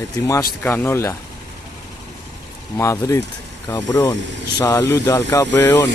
Ετοιμάστηκαν όλα. Μαδρίτ, Καμπρόν, Σαλούντ, Αλκάμπεόν.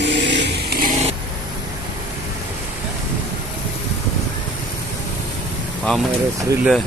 Πάμε ρε φίλε.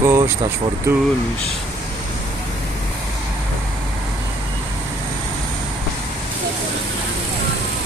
Κώστας Φορτούνης.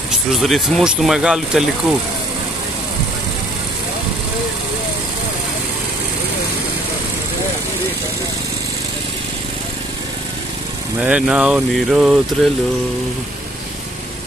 Στους ρυθμούς του μεγάλου τελικού. Με ένα όνειρο τρελό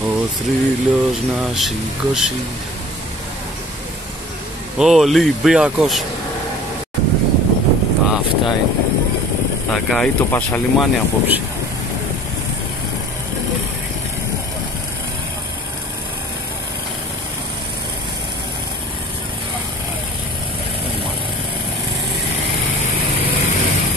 ο θρύλος να σηκώσει. Ο Ολυμπιακός. Αυτά είναι. Θα καεί το Πασαλιμάνι απόψε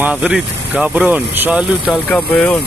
Μαδρίτη, καμπρόν, σαλίτσα καμπαιών.